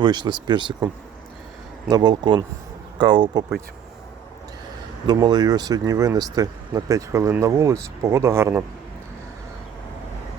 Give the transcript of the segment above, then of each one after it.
Вийшли з персиком на балкон каву попити. Думали його сьогодні винести на 5 хвилин на вулицю. Погода гарна.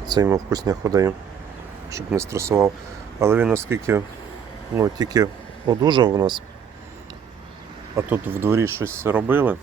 Це йому вкусняху даю, щоб не стресував. Але він оскільки ну, тільки одужав у нас, а тут в дворі щось робили,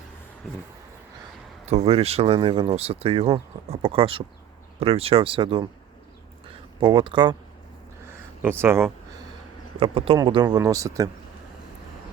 то вирішили не виносити його, а поки що привчався до поводка до цього. А потім будемо виносити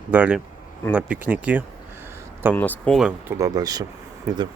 далі на пікніки. Там у нас поле туди далі йде.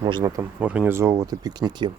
Можна там організовувати пікніки.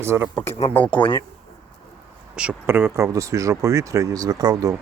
Зараз поки на балконі, щоб привикав до свіжого повітря і звикав до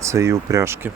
цієї упряжки.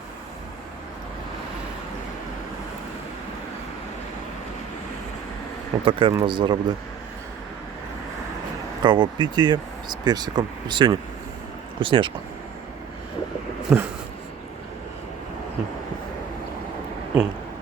Отаке в нас зараз буде кавопітіє з персиком. Сьогодні вкусняшку.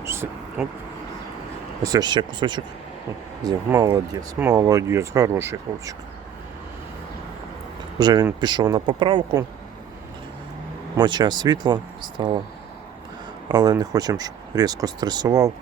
Все, оп. Ось ще кусочок. О, з'їв. Молодець, молодець, хороший хлопчик. Вже він пішов на поправку. Моча світла стала. Але не хочемо, щоб різко стресував.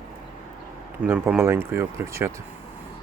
Будемо помаленьку його привчати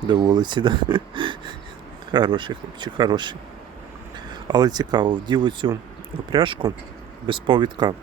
до вулиці. Да? Хороший хлопчик, хороший. Але цікаво, вдів оцю опряжку без повідка.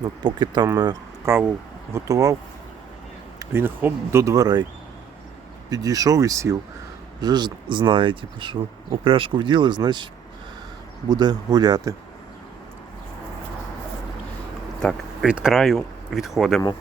Ну, поки там е, каву готував, він хоп до дверей. Підійшов і сів. Вже ж знає, типу, що упряжку вділи, значить буде гуляти. Так, від краю відходимо.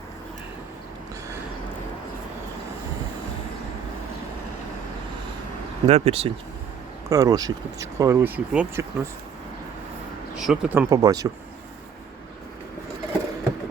Да, персень? Хороший хлопчик, хороший хлопчик у нас. Що ти там побачив?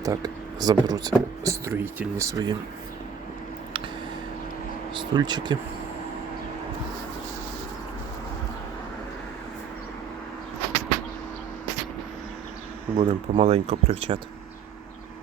Так, заберуться строїтельні свої стульчики. Будемо помаленьку привчати.